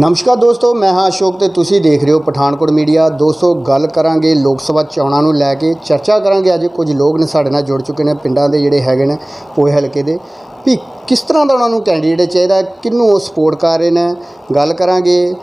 ਨਮਸਕਾਰ ਦੋਸਤੋ ਮੈਂ ਹਾਂ ਅਸ਼ੋਕ ਤੇ ਤੁਸੀਂ ਦੇਖ ਰਹੇ ਹੋ ਪਠਾਨਕੋਟ ਮੀਡੀਆ। ਦੋਸਤੋ ਗੱਲ ਕਰਾਂਗੇ ਲੋਕ ਸਭਾ ਚੋਣਾਂ ਨੂੰ ਲੈ ਕੇ। ਚਰਚਾ ਕਰਾਂਗੇ ਅੱਜ ਕੁਝ ਲੋਕ ਨੇ ਸਾਡੇ ਨਾਲ ਜੁੜ ਚੁੱਕੇ ਨੇ ਪਿੰਡਾਂ ਦੇ ਜਿਹੜੇ ਹੈਗੇ ਨੇ ਪੋਏ ਹਲਕੇ ਦੇ। ਵੀ ਕਿਸ ਤਰ੍ਹਾਂ ਦਾ ਉਹਨਾਂ ਨੂੰ ਕੈਂਡੀਡੇਟ ਚਾਹੀਦਾ ਕਿਹਨੂੰ ਉਹ ਸਪੋਰਟ ਕਰ ਰਹੇ ਨੇ? ਗੱਲ ਕਰਾਂਗੇ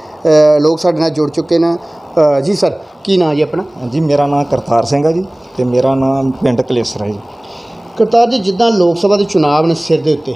ਲੋਕ ਸਾਡੇ ਨਾਲ ਜੁੜ ਚੁੱਕੇ ਨੇ। ਜੀ ਸਰ ਕੀ ਨਾਂ ਜੀ ਆਪਣਾ? ਜੀ ਮੇਰਾ ਨਾਮ ਕਰਤਾਰ ਸਿੰਘ ਹੈ ਜੀ ਤੇ ਮੇਰਾ ਨਾਮ ਪਿੰਡ ਕਲੇਸਰ ਹੈ ਜੀ। ਕਰਤਾਰ ਜੀ ਜਿੱਦਾਂ ਲੋਕ ਸਭਾ ਦੇ ਚੁਣਾਵ ਨੇ ਸਿਰ ਦੇ ਉੱਤੇ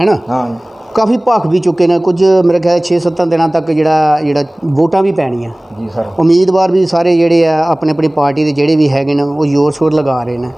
ਹੈਨਾ ਹਾਂ ਕਾਫੀ ਭਖ ਵੀ ਚੁੱਕੇ ਨੇ। ਕੁਝ ਮੇਰੇ ਖਿਆਲ 6-7 ਦਿਨਾਂ ਤੱਕ ਜਿਹੜਾ ਜਿਹੜਾ ਵੋਟਾਂ ਵੀ ਪੈਣੀਆਂ। ਜੀ ਸਰ। ਉਮੀਦਵਾਰ ਵੀ ਸਾਰੇ ਜਿਹੜੇ ਆ ਆਪਣੇ ਆਪਣੀ ਪਾਰਟੀ ਦੇ ਜਿਹੜੇ ਵੀ ਹੈਗੇ ਨੇ ਉਹ ਜ਼ੋਰ ਸ਼ੋਰ ਲਗਾ ਰਹੇ ਨੇ।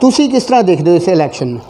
ਤੁਸੀਂ ਕਿਸ ਤਰ੍ਹਾਂ ਦੇਖਦੇ ਹੋ ਇਸ ਇਲੈਕਸ਼ਨ ਨੂੰ?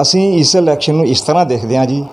ਅਸੀਂ ਇਸ ਇਲੈਕਸ਼ਨ ਨੂੰ ਇਸ ਤਰ੍ਹਾਂ ਦੇਖਦੇ ਹਾਂ ਜੀ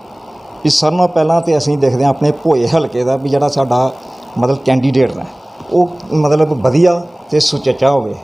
ਵੀ ਸਾਰਿਆਂ ਨਾਲੋਂ ਪਹਿਲਾਂ ਤੇ ਅਸੀਂ ਦੇਖਦੇ ਹਾਂ ਆਪਣੇ ਭੋਏ ਹਲਕੇ ਦਾ ਵੀ ਜਿਹੜਾ ਸਾਡਾ ਮਤਲਬ ਕੈਂਡੀਡੇਟ ਹੈ ਉਹ ਮਤਲਬ ਵਧੀਆ ਤੇ ਸੁਚੱਜਾ ਹੋਵੇ।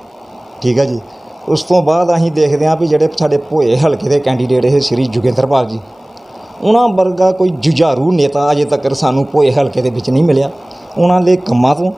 ਠੀਕ ਹੈ ਜੀ। ਉਸ ਤੋਂ ਬਾਅਦ ਅਸੀਂ ਦੇਖਦੇ ਹਾਂ ਵੀ ਜਿਹੜੇ ਸਾਡੇ ਭੋਏ ਹਲਕੇ ਦੇ ਕੈਂਡੀਡੇਟ ਇਹ ਸ੍ਰੀ ਜੋਗਿੰਦਰਪਾਲ ਜੀ। ਉਹਨਾਂ ਵਰਗਾ ਕੋਈ ਜੁਝਾਰੂ ਨੇਤਾ ਅਜੇ ਤੱਕ ਸਾਨੂੰ ਭੋਏ ਹਲਕੇ ਦੇ ਵਿੱਚ ਨਹੀਂ ਮਿਲਿਆ। ਉਹਨਾਂ ਦੇ ਕੰਮਾਂ ਤੋਂ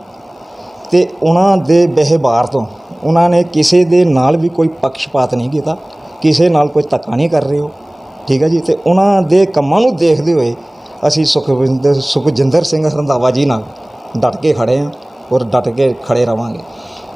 ਤੇ ਉਹਨਾਂ ਦੇ ਵਿਵਹਾਰ ਤੋਂ। ਉਹਨਾਂ ਨੇ ਕਿਸੇ ਦੇ ਨਾਲ ਵੀ ਕੋਈ ਪੱਖਪਾਤ ਨਹੀਂ ਕੀਤਾ। ਕਿਸੇ ਨਾਲ ਕੋਈ ਧੱਕਾ ਨਹੀਂ ਕਰ ਰਹੇ ਹੋ ਠੀਕ ਹੈ ਜੀ? ਤੇ ਉਹਨਾਂ ਦੇ ਕੰਮਾਂ ਨੂੰ ਦੇਖਦੇ ਹੋਏ ਅਸੀਂ ਸੁਖਵਿੰਦਰ ਸੁਖਜਿੰਦਰ ਸਿੰਘ ਰੰਧਾਵਾ ਜੀ ਨਾਲ ਡਟ ਕੇ ਖੜੇ ਹਾਂ ਔਰ ਡਟ ਕੇ ਖੜੇ ਰਵਾਂਗੇ।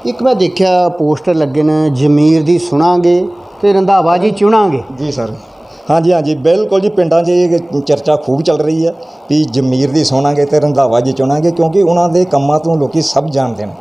ਇੱਕ ਮੈਂ ਦੇਖਿਆ ਪੋਸਟਰ ਲੱਗੇ ਨੇ ਜ਼ਮੀਰ ਦੀ ਸੁਣਾਂਗੇ ਤੇ ਰੰਧਾਵਾ ਜੀ ਚੁਣਾਂਗੇ। ਜੀ ਸਰ। ਹਾਂਜੀ ਹਾਂਜੀ ਬਿਲਕੁਲ ਜੀ ਪਿੰਡਾਂ 'ਚ ਇਹ ਚਰਚਾ ਖੂਬ ਚੱਲ ਰਹੀ ਹੈ ਵੀ ਜਮੀਰ ਦੀ ਸੁਣਾਂਗੇ ਤੇ ਰੰਧਾਵਾ ਜੀ ਚੁਣਾਂਗੇ ਕਿਉਂਕਿ ਉਹਨਾਂ ਦੇ ਕੰਮਾਂ ਤੋਂ ਲੋਕੀ ਸਭ ਜਾਣਦੇ ਨੇ।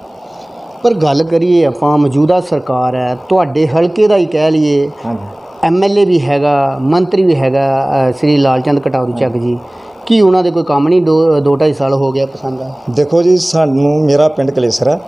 ਪਰ ਗੱਲ ਕਰੀਏ ਆਪਾਂ ਮੌਜੂਦਾ ਸਰਕਾਰ ਹੈ ਤੁਹਾਡੇ ਹਲਕੇ ਦਾ ਹੀ ਕਹਿ ਲਈਏ। ਹਾਂਜੀ। ਐਮਐਲਏ ਵੀ ਹੈਗਾ ਮੰਤਰੀ ਵੀ ਹੈਗਾ ਸ੍ਰੀ ਲਾਲਚੰਦ ਕਟਾਰੂ ਚੱਕ ਜੀ। ਕੀ ਉਹਨਾਂ ਦੇ ਕੋਈ ਕੰਮ ਨਹੀਂ? ਦੋ ਦੋ ਢਾਈ ਸਾਲ ਹੋ ਗਿਆ ਪਸੰਦ ਆ। ਦੇਖੋ ਜੀ ਸਾਨੂੰ ਮੇਰਾ ਪਿੰਡ ਕਲੇਸਰ ਹੈ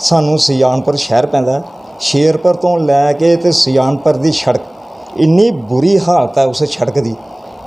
ਸਾਨੂੰ ਸਿਆਣਪੁਰ ਸ਼ਹਿਰ ਪੈਂਦਾ। ਸ਼ੇਰਪੁਰ ਤੋਂ ਲੈ ਕੇ ਤੇ ਸਿਆਣਪੁਰ ਦੀ ਸੜਕ ਇੰਨੀ ਬੁਰੀ ਹਾਲਤ ਹੈ ਉਸ ਸੜਕ ਦੀ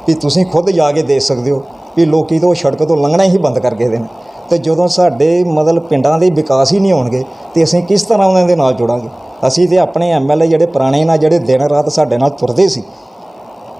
ਵੀ ਤੁਸੀਂ ਖੁਦ ਜਾ ਕੇ ਦੇਖ ਸਕਦੇ ਹੋ ਵੀ ਲੋਕੀ ਤਾਂ ਉਹ ਸੜਕ ਤੋਂ ਲੰਘਣਾ ਹੀ ਬੰਦ ਕਰ ਗਏ ਦੇ ਨੇ। ਤੇ ਜਦੋਂ ਸਾਡੇ ਮਤਲਬ ਪਿੰਡਾਂ ਦੇ ਵਿਕਾਸ ਹੀ ਨਹੀਂ ਹੋਣਗੇ, ਤੇ ਅਸੀਂ ਕਿਸ ਤਰ੍ਹਾਂ ਉਹਨਾਂ ਦੇ ਨਾਲ ਜੁੜਾਂਗੇ? ਅਸੀਂ ਤੇ ਆਪਣੇ ਐਮਐਲਏ ਜਿਹੜੇ ਪੁਰਾਣੇ ਨਾਲ ਜਿਹੜੇ ਦਿਨ ਰਾਤ ਸਾਡੇ ਨਾਲ ਤੁਰਦੇ ਸੀ,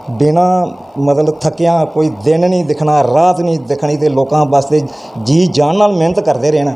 ਬਿਨਾ ਮਤਲਬ ਥੱਕਿਆ ਕੋਈ ਦਿਨ ਨਹੀਂ ਦਿਖਣਾ, ਰਾਤ ਨਹੀਂ ਦਿਖਣੀ ਤੇ ਲੋਕਾਂ ਵਾਸਤੇ ਜੀ ਜਾਨ ਨਾਲ ਮਿਹਨਤ ਕਰਦੇ ਰਹਿਣਾ।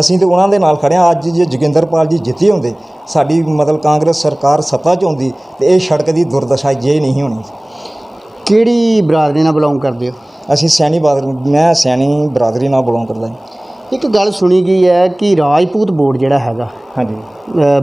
ਅਸੀਂ ਤੇ ਉਹਨਾਂ ਦੇ ਨਾਲ ਖੜੇ ਅੱਜ ਜੇ ਜੋਗਿੰਦਰਪਾਲ ਜੀ ਜਿੱਤੇ ਹੁੰਦੇ ਸਾਡੀ ਮਤਲਬ ਕਾਂਗਰਸ ਸਰਕਾਰ ਸੱਤਾ 'ਚ ਹੁੰਦੀ ਤੇ ਇਹ ਸੜਕ ਦੀ ਦੁਰਦਸ਼ਾ ਜੇ ਨਹੀਂ ਹੋਣੀ। ਕਿਹੜੀ ਬਰਾਦਰੀ ਨਾਲ ਬਿਲੋਂਗ ਕਰਦੇ ਹੋ? ਅਸੀਂ ਸੈਣੀ ਬਾਦਰ ਮੈਂ ਸੈਣੀ ਬਰਾਦਰੀ ਨਾਲ ਬਿਲੋਂਗ ਕਰਦਾ ਇੱਕ ਗੱਲ ਸੁਣੀ ਗਈ ਹੈ ਕਿ ਰਾਜਪੂਤ ਬੋਰਡ ਜਿਹੜਾ ਹੈਗਾ ਹਾਂਜੀ।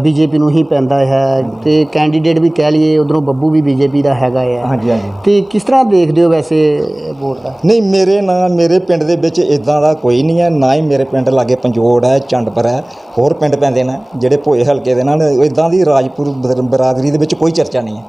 ਬੀਜੇਪੀ ਨੂੰ ਹੀ ਪੈਂਦਾ ਹੈ ਤੇ ਕੈਂਡੀਡੇਟ ਵੀ ਕਹਿ ਲਈਏ ਉਧਰੋਂ ਬੱਬੂ ਵੀ ਬੀਜੇਪੀ ਦਾ ਹੈਗਾ ਹੈ। ਹਾਂਜੀ ਹਾਂਜੀ। ਤੇ ਕਿਸ ਤਰ੍ਹਾਂ ਦੇਖਦੇ ਹੋ ਵੈਸੇ ਵੋਟ ਦਾ? ਨਹੀਂ ਮੇਰੇ ਨਾਲ ਮੇਰੇ ਪਿੰਡ ਦੇ ਵਿੱਚ ਇਦਾਂ ਦਾ ਕੋਈ ਨਹੀਂ ਹੈ। ਨਾ ਹੀ ਮੇਰੇ ਪਿੰਡ ਲਾਗੇ ਪੰਜੋੜ ਹੈ ਚੰਡਪਰ ਹੈ ਹੋਰ ਪਿੰਡ ਪੈਂਦੇ ਨੇ ਜਿਹੜੇ ਭੋਏ ਹਲਕੇ ਦੇ ਨਾਲ ਇਦਾਂ ਦੀ ਰਾਜਪੁਰ ਬਰ- ਬਰਾਦਰੀ ਦੇ ਵਿੱਚ ਕੋਈ ਚਰਚਾ ਨਹੀਂ ਹੈ।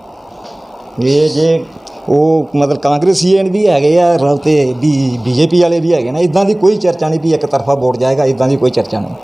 ਇਹ ਜੇ ਉਹ ਮਤਲਬ ਕਾਂਗਰਸੀ ਵੀ ਹੈਗੇ ਆ ਰ- ਤੇ ਵੀ ਬੀਜੇਪੀ ਵਾਲੇ ਵੀ ਹੈਗੇ ਨੇ ਇਦਾਂ ਦੀ ਕੋਈ ਚਰਚਾ ਨਹੀਂ ਵੀ ਇੱਕ ਤਰਫਾ ਵੋਟ ਜਾਏਗਾ ਇਦਾਂ ਦੀ ਕੋਈ ਚਰਚਾ ਨਹੀਂ।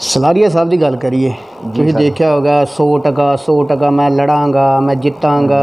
ਸਲਾਰੀਆ ਸਾਹਿਬ ਦੀ ਗੱਲ ਕਰੀਏ ਤੁਸੀਂ ਦੇਖਿਆ ਹੋਗਾ 100 ਟਕਾ 100 ਟਕਾ ਮੈਂ ਲੜਾਂਗਾ ਮੈਂ ਜਿੱਤਾਂਗਾ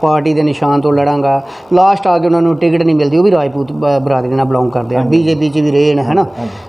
ਪਾਰਟੀ ਦੇ ਨਿਸ਼ਾਨ ਤੋਂ ਲੜਾਂਗਾ ਲਾਸਟ ਆ ਕੇ ਉਹਨਾਂ ਨੂੰ ਟਿਕਟ ਨਹੀਂ ਮਿਲਦੀ ਉਹ ਵੀ ਰਾਜਪੂਤ ਬਰਾਦਰੀ ਨਾਲ ਬਿਲੋਂਗ ਕਰਦੇ ਆ ਬੀਜੇਪੀ 'ਚ ਵੀ ਰਹੇ ਨੇ। ਹੈਨਾ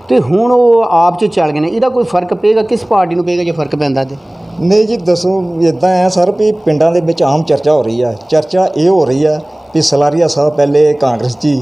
ਤੇ ਹੁਣ ਉਹ ਆਪ 'ਚ ਚੱਲ ਗਏ ਨੇ ਇਹਦਾ ਕੋਈ ਫ਼ਰਕ ਪਏਗਾ ਕਿਸ ਪਾਰਟੀ ਨੂੰ ਪਏਗਾ ਜੇ ਫ਼ਰਕ ਪੈਂਦਾ ਤੇ? ਨਹੀਂ ਜੀ ਦੱਸੋ ਇਦਾਂ ਹੈ ਸਰ ਵੀ ਪਿੰਡਾਂ ਦੇ ਵਿੱਚ ਆਮ ਚਰਚਾ ਹੋ ਰਹੀ ਹੈ ਚਰਚਾ ਇਹ ਹੋ ਰਹੀ ਹੈ ਵੀ ਸਲਾਰੀਆ ਸਾਹਿਬ ਪਹਿਲੇ ਕਾਂਗਰਸ 'ਚ ਹੀ,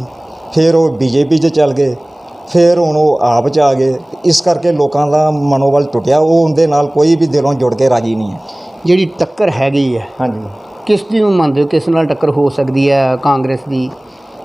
ਫਿਰ ਉਹ ਬੀਜੇਪੀ 'ਚ ਚੱਲ ਗਏ ਫਿਰ ਹੁਣ ਉਹ ਆਪ 'ਚ ਆ ਗਏ। ਇਸ ਕਰਕੇ ਲੋਕਾਂ ਦਾ ਮਨੋਬਲ ਟੁੱਟਿਆ। ਉਹ ਉਹਦੇ ਨਾਲ ਕੋਈ ਵੀ ਦਿਲੋਂ ਜੁੜ ਕੇ ਰਾਜੀ ਨਹੀਂ ਹੈ। ਜਿਹੜੀ ਟੱਕਰ ਹੈਗੀ ਹੈ ਹਾਂਜੀ। ਕਿਸ ਦੀ ਨੂੰ ਮੰਨਦੇ ਹੋ? ਕਿਸ ਨਾਲ ਟੱਕਰ ਹੋ ਸਕਦੀ ਹੈ ਕਾਂਗਰਸ ਦੀ?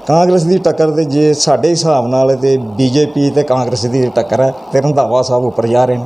ਕਾਂਗਰਸ ਦੀ ਟੱਕਰ ਤੇ ਜੇ ਸਾਡੇ ਹਿਸਾਬ ਨਾਲ ਤੇ ਬੀਜੇਪੀ ਤੇ ਕਾਂਗਰਸ ਦੀ ਟੱਕਰ ਹੈ ਤੇ ਰੰਧਾਵਾ ਸਾਹਿਬ ਉੱਪਰ ਜਾ ਰਹੇ ਨੇ।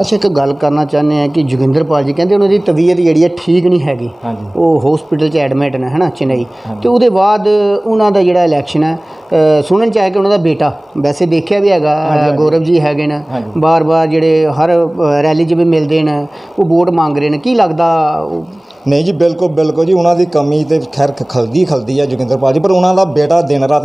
ਅੱਛਾ ਇੱਕ ਗੱਲ ਕਰਨਾ ਚਾਹੁੰਦੇ ਆ ਕਿ ਜੋਗਿੰਦਰਪਾਲ ਜੀ ਕਹਿੰਦੇ ਉਹਨਾਂ ਦੀ ਤਬੀਅਤ ਜਿਹੜੀ ਹੈ ਠੀਕ ਨਹੀਂ ਹੈਗੀ। ਹਾਂਜੀ। ਉਹ ਹਸਪੀਟਲ 'ਚ ਐਡਮਿਟ ਨੇ ਹਨਾ ਚੇਨਈ। ਤੇ ਉਹਦੇ ਬਾਅਦ ਉਹਨਾਂ ਦਾ ਜਿਹੜਾ ਇਲੈਕਸ਼ਨ ਹੈ ਅ, ਸੁਣਨ ਚ ਆਇਆ ਕਿ ਉਹਨਾਂ ਦਾ ਬੇਟਾ ਵੈਸੇ ਦੇਖਿਆ ਵੀ ਹੈਗਾ ਗੌਰਵ ਜੀ ਹੈਗੇ ਨੇ। ਹਾਂਜੀ। ਬਾਰ-ਬਾਰ ਜਿਹੜੇ ਹਰ ਅ, ਰੈਲੀ 'ਚ ਵੀ ਮਿਲਦੇ ਨੇ ਉਹ ਵੋਟ ਮੰਗ ਰਹੇ ਨੇ। ਕੀ ਲੱਗਦਾ ਉਹ- ਨਹੀਂ ਜੀ ਬਿਲਕੁਲ ਬਿਲਕੁਲ ਜੀ ਉਹਨਾਂ ਦੀ ਕਮੀ ਤੇ ਖੈਰ ਖ- ਖਲਦੀ ਖਲਦੀ ਹੈ ਜੋਗਿੰਦਰਪਾਲ ਜੀ ਪਰ ਉਹਨਾਂ ਦਾ ਬੇਟਾ ਦਿਨ ਰਾਤ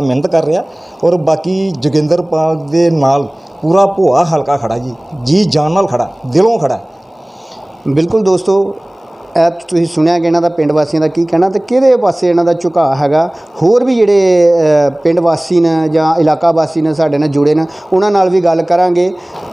ਮਿਹਨਤ ਕਰ ਰਿਹਾ ਔਰ ਬਾਕੀ ਜੋਗਿੰਦਰਪਾਲ ਦੇ ਨਾਲ ਪੂਰਾ ਭੋਆ ਹਲਕਾ ਖੜਾ ਜੀ ਜੀ ਜਾਨ ਨਾਲ ਖੜਾ ਦਿਲੋਂ ਖੜਾ। ਬਿਲਕੁਲ ਦੋਸਤੋ ਇਹ ਤੁਸੀਂ ਸੁਣਿਆ ਕਿ ਇਹਨਾਂ ਦਾ ਪਿੰਡ ਵਾਸੀਆਂ ਦਾ ਕੀ ਕਹਿਣਾ ਤੇ ਕਿਹਦੇ ਪਾਸੇ ਇਹਨਾਂ ਦਾ ਝੁਕਾਅ ਹੈਗਾ? ਹੋਰ ਵੀ ਜਿਹੜੇ ਪਿੰਡ ਵਾਸੀ ਨੇ ਜਾਂ ਇਲਾਕਾ ਵਾਸੀ ਨੇ ਸਾਡੇ ਨਾਲ ਜੁੜੇ ਨੇ ਉਹਨਾਂ ਨਾਲ ਵੀ ਗੱਲ ਕਰਾਂਗੇ।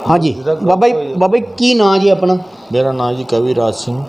ਹਾਂਜੀ ਬਾਬਾ ਜੀ ਬਾਬਾ ਜੀ ਕੀ ਨਾਂ ਜੀ ਆਪਣਾ? ਮੇਰਾ ਨਾਮ ਜੀ ਕਵੀ ਰਾਜ ਸਿੰਘ।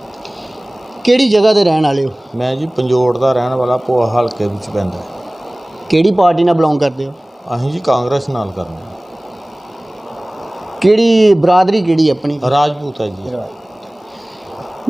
ਕਿਹੜੀ ਜਗ੍ਹਾ ਦੇ ਰਹਿਣ ਵਾਲੇ ਹੋ? ਮੈਂ ਜੀ ਪੰਜੋੜ ਦਾ ਰਹਿਣ ਵਾਲਾ ਭੋਆ ਹਲਕੇ ਵਿੱਚ ਪੈਂਦਾ। ਕਿਹੜੀ ਪਾਰਟੀ ਨਾਲ ਬਿਲੋਂਗ ਕਰਦੇ ਹੋ? ਅਸੀਂ ਜੀ ਕਾਂਗਰਸ ਨਾਲ ਕਰਨਾ। ਕਿਹੜੀ ਬਰਾਦਰੀ ਕਿਹੜੀ ਆਪਣੀ? ਰਾਜਪੂਤ ਹੈ ਜੀ।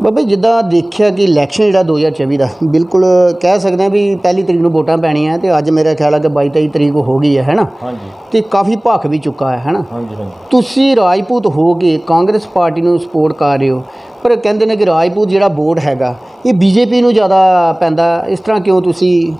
ਬਾਬਾ ਜਿੱਦਾਂ ਦੇਖਿਆ ਕਿ ਇਲੈਕਸ਼ਨ ਜਿਹੜਾ 2024 ਦਾ ਬਿਲਕੁਲ ਕਹਿ ਸਕਦੇ ਹਾਂ ਵੀ ਪਹਿਲੀ ਤਰੀਕ ਨੂੰ ਵੋਟਾਂ ਪੈਣੀਆਂ ਤੇ ਅੱਜ ਮੇਰਾ ਖਿਆਲ ਹੈ ਕਿ 22 23 ਤਰੀਕ ਹੋ ਗਈ ਹੈ ਹੈਨਾ? ਹਾਂਜੀ। ਤੇ ਕਾਫੀ ਭੱਖ ਵੀ ਚੁੱਕਾ ਹੈ ਹੈਨਾ? ਹਾਂਜੀ ਹਾਂਜੀ। ਤੁਸੀਂ ਰਾਜਪੂਤ ਹੋ ਕੇ ਕਾਂਗਰਸ ਪਾਰਟੀ ਨੂੰ ਸਪੋਰਟ ਕਰ ਰਹੇ ਹੋ ਪਰ ਕਹਿੰਦੇ ਨੇ ਕਿ ਰਾਜਪੂਤ ਜਿਹੜਾ ਵੋਟ ਹੈਗਾ ਇਹ ਬੀਜੇਪੀ ਨੂੰ ਜ਼ਿਆਦਾ ਪੈਂਦਾ ਇਸ ਤਰ੍ਹਾਂ ਕਿਉਂ ਤੁਸੀਂ?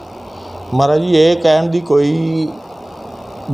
ਮਹਾਰਾਜ ਜੀ ਇਹ ਕਹਿਣ ਦੀ ਕੋਈ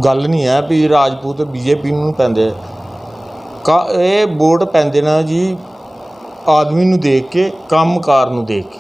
ਗੱਲ ਨਹੀਂ ਹੈ ਵੀ ਰਾਜਪੂਤ ਬੀਜੇਪੀ ਨੂੰ ਪੈਂਦੇ। ਕਾ ਇਹ ਵੋਟ ਪੈਂਦੇ ਨਾ ਜੀ ਆਦਮੀ ਨੂੰ ਦੇਖ ਕੇ, ਕੰਮਕਾਰ ਨੂੰ ਦੇਖ ਕੇ।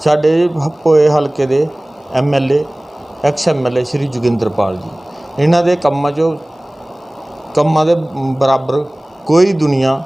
ਸਾਡੇ ਹੋਏ ਹਲਕੇ ਦੇ MLA ex MLA Shri Joginderpal ji. ਇਹਨਾਂ ਦੇ ਕੰਮਾਂ 'ਚੋਂ ਕੰਮਾਂ ਦੇ ਬਰਾਬਰ ਕੋਈ ਦੁਨੀਆ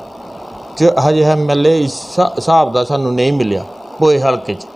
'ਚ ਹਜੇ ਐਮਐਲਏ ਇਸ ਹਿਸਾਬ ਦਾ ਸਾਨੂੰ ਨਹੀਂ ਮਿਲਿਆ ਹੋਏ ਹਲਕੇ 'ਚ।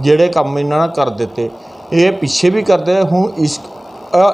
ਜਿਹੜੇ ਕੰਮ ਇਹਨਾਂ ਨੇ ਕਰ ਦਿੱਤੇ, ਇਹ ਪਿੱਛੇ ਵੀ ਕਰਦੇ ਹੁਣ ਇਸ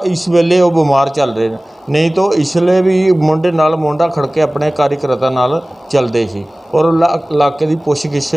ਇਸ ਵੇਲੇ ਉਹ ਬਿਮਾਰ ਚੱਲ ਰਹੇ ਨੇ। ਨਹੀਂ ਤਾਂ ਇਸ ਲਈ ਵੀ ਮੁੰਡੇ ਨਾਲ ਮੁੰਡਾ ਖੜ ਕੇ ਆਪਣੇ ਕਾਰਿਕਰਤਾ ਨਾਲ ਚੱਲਦੇ ਸੀ। ਔਰ ਇਲਾ- ਇਲਾਕੇ ਦੀ ਪੁੱਛਗਿੱਛ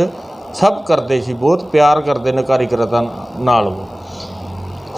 ਸਭ ਕਰਦੇ ਸੀ ਬਹੁਤ ਪਿਆਰ ਕਰਦੇ ਨੇ ਕਾਰਿਕਰਤਾ ਨਾਲ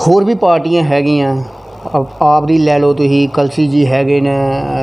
ਹੋਰ ਵੀ ਪਾਰਟੀਆਂ ਹੈਗੀਆਂ। ਆਪ ਦੀ ਲੈ ਲਓ ਤੁਸੀਂ ਕਲਸੀ ਜੀ ਹੈਗੇ ਨੇ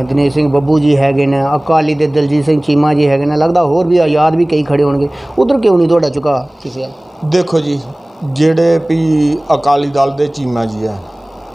ਦਿਨੇਸ਼ ਸਿੰਘ ਬੱਬੂ ਜੀ ਹੈਗੇ ਨੇ ਅਕਾਲੀ ਦੇ ਦਲਜੀਤ ਸਿੰਘ ਚੀਮਾ ਜੀ ਹੈਗੇ ਨੇ ਲੱਗਦਾ ਹੋਰ ਵੀ ਆਜ਼ਾਦ ਵੀ ਕਈ ਖੜੇ ਹੋਣਗੇ। ਉਧਰ ਕਿਉਂ ਨਹੀਂ ਤੁਹਾਡਾ ਝੁਕਾ ਕਿਸੇ ਦੇਖੋ ਜੀ ਜਿਹੜੇ ਵੀ ਅਕਾਲੀ ਦਲ ਦੇ ਚੀਮਾ ਜੀ ਆ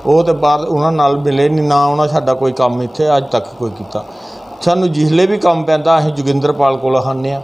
ਉਹ ਤੇ ਬਾਅਦ ਉਹਨਾਂ ਨਾਲ ਮਿਲੇ ਨਹੀਂ ਨਾ ਉਹਨਾਂ ਸਾਡਾ ਕੋਈ ਕੰਮ ਇੱਥੇ, ਅੱਜ ਤੱਕ ਕੋਈ ਕੀਤਾ। ਸਾਨੂੰ ਜਿਸਲੇ ਵੀ ਕੰਮ ਪੈਂਦਾ, ਅਸੀਂ ਜੋਗਿੰਦਰਪਾਲ ਕੋਲ ਆਉਂਦੇ ਆ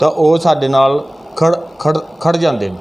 ਤਾਂ ਉਹ ਸਾਡੇ ਨਾਲ ਖੜ ਖੜ ਖੜ ਜਾਂਦੇ ਨੇ।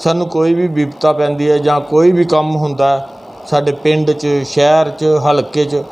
ਸਾਨੂੰ ਕੋਈ ਵੀ ਵਿਪਤਾ ਪੈਂਦੀ ਹੈ ਜਾਂ ਕੋਈ ਵੀ ਕੰਮ ਹੁੰਦਾ ਸਾਡੇ ਪਿੰਡ 'ਚ, ਸ਼ਹਿਰ 'ਚ, ਹਲਕੇ 'ਚ,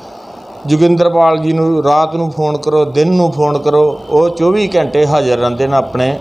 ਜੋਗਿੰਦਰਪਾਲ ਜੀ ਨੂੰ ਰਾਤ ਨੂੰ ਫੋਨ ਕਰੋ, ਦਿਨ ਨੂੰ ਫੋਨ ਕਰੋ, ਉਹ 24 ਘੰਟੇ ਹਾਜ਼ਰ ਰਹਿੰਦੇ ਨੇ ਆਪਣੇ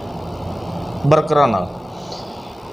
ਵਰਕਰਾਂ ਨਾਲ।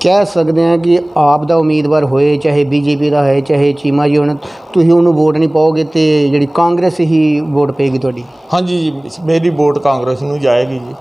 ਕਹਿ ਸਕਦੇ ਹਾਂ ਕਿ ਆਪ ਦਾ ਉਮੀਦਵਾਰ ਹੋਏ ਚਾਹੇ ਬੀਜੇਪੀ ਦਾ ਹੈ ਚਾਹੇ ਚੀਮਾ ਜੀ ਹੋਣ ਤੁਸੀਂ ਉਹਨੂੰ ਵੋਟ ਨਹੀਂ ਪਾਓਗੇ ਤੇ ਜਿਹੜੀ ਕਾਂਗਰਸ ਹੀ ਵੋਟ ਪਏਗੀ ਤੁਹਾਡੀ? ਹਾਂਜੀ ਜੀ ਮੇਰੀ ਵੋਟ ਕਾਂਗਰਸ ਨੂੰ ਜਾਏਗੀ ਜੀ।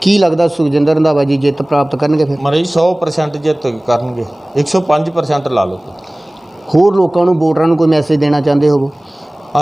ਕੀ ਲੱਗਦਾ ਸੁਖਜਿੰਦਰ ਰੰਧਾਵਾ ਜੀ ਜਿੱਤ ਪ੍ਰਾਪਤ ਕਰਨਗੇ ਫਿਰ? ਮਰੇ 100% ਜਿੱਤ ਕਰਨਗੇ। 105% ਲਾ ਲਓ। ਹੋਰ ਲੋਕਾਂ ਨੂੰ ਵੋਟਰਾਂ ਨੂੰ ਕੋਈ ਮੈਸੇਜ ਦੇਣਾ ਚਾਹੁੰਦੇ ਹੋਵੋ?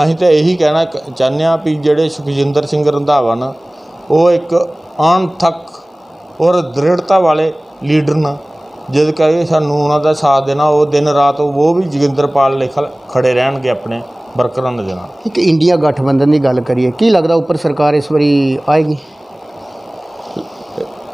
ਅਸੀਂ ਤਾਂ ਇਹੀ ਕਹਿਣਾ ਚਾਹੁੰਦੇ ਹਾਂ ਵੀ ਜਿਹੜੇ ਸੁਖਜਿੰਦਰ ਸਿੰਘ ਰੰਧਾਵਾ ਨਾ ਉਹ ਇੱਕ ਅਣਥੱਕ ਔਰ ਦ੍ਰਿੜਤਾ ਵਾਲੇ ਲੀਡਰ ਨੇ ਜਦ ਕਹੇ ਸਾਨੂੰ ਉਹਨਾਂ ਦਾ ਸਾਥ ਦੇਣਾ ਉਹ ਦਿਨ ਰਾਤ ਉਹ ਵੀ ਜੋਗਿੰਦਰਪਾਲ ਲੇਖ ਖੜੇ ਰਹਿਣਗੇ ਆਪਣੇ ਵਰਕਰਾਂ ਦੇ ਨਾਲ। ਇੱਕ ਇੰਡੀਆ ਗਠਬੰਧਨ ਦੀ ਗੱਲ ਕਰੀਏ ਕੀ ਲੱਗਦਾ ਉੱਪਰ ਸਰਕਾਰ ਇਸ ਵਾਰੀ ਆਏਗੀ?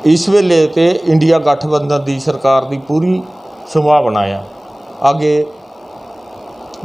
ਇਸ ਵੇਲੇ ਤੇ ਇੰਡੀਆ ਗਠਬੰਧਨ ਦੀ ਸਰਕਾਰ ਦੀ ਪੂਰੀ ਸੰਭਾਵਨਾ ਆ। ਅੱਗੇ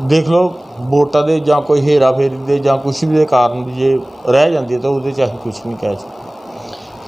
ਦੇਖ ਲਓ ਵੋਟਾਂ ਦੇ ਜਾਂ ਕੋਈ ਹੇਰਾ ਫੇਰੀ ਦੇ ਜਾਂ ਕੁਛ ਵੀ ਦੇ ਕਾਰਨ ਜੇ ਰਹਿ ਜਾਂਦੀ ਹੈ ਤਾਂ ਉਹਦੇ 'ਚ ਅਸੀਂ ਕੁਝ ਨਹੀਂ ਕਹਿ ਸਕਦੇ।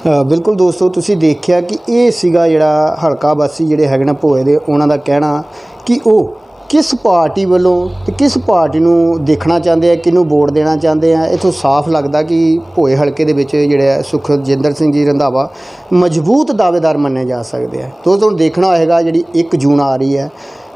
ਬਿਲਕੁਲ ਦੋਸਤੋ, ਤੁਸੀਂ ਦੇਖਿਆ ਕਿ ਇਹ ਸੀਗਾ ਜਿਹੜਾ ਹਲਕਾ ਵਾਸੀ ਜਿਹੜੇ ਹੈਗੇ ਨੇ ਭੋਏ ਦੇ, ਉਹਨਾਂ ਦਾ ਕਹਿਣਾ ਕਿ ਉਹ ਕਿਸ ਪਾਰਟੀ ਵੱਲੋਂ ਤੇ ਕਿਸ ਪਾਰਟੀ ਨੂੰ ਦੇਖਣਾ ਚਾਹੁੰਦੇ ਆ, ਕਿਹਨੂੰ ਵੋਟ ਦੇਣਾ ਚਾਹੁੰਦੇ ਆ? ਇਥੋਂ ਸਾਫ਼ ਲੱਗਦਾ ਕਿ ਭੋਏ ਹਲਕੇ ਦੇ ਵਿੱਚ ਜਿਹੜੇ ਸੁਖਜਿੰਦਰ ਸਿੰਘ ਜੀ ਰੰਧਾਵਾ ਮਜ਼ਬੂਤ ਦਾਅਵੇਦਾਰ ਮੰਨੇ ਜਾ ਸਕਦੇ ਆ। ਦੋਸਤੋ ਦੇਖਣਾ ਹੋਏਗਾ ਜਿਹੜੀ 1 ਜੂਨ ਆ ਰਹੀ ਹੈ,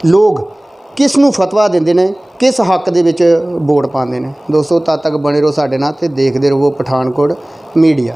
ਲੋਕ ਕਿਸ ਨੂੰ ਫਤਵਾ ਦਿੰਦੇ ਨੇ, ਕਿਸ ਹੱਕ ਦੇ ਵਿੱਚ ਵੋਟ ਪਾਉਂਦੇ ਨੇ। ਦੋਸਤੋ, ਤਦ ਤੱਕ ਬਣੇ ਰਹੋ ਸਾਡੇ ਨਾਲ ਤੇ ਦੇਖਦੇ ਰਹੋ ਪਠਾਨਕੋਟ ਮੀਡੀਆ।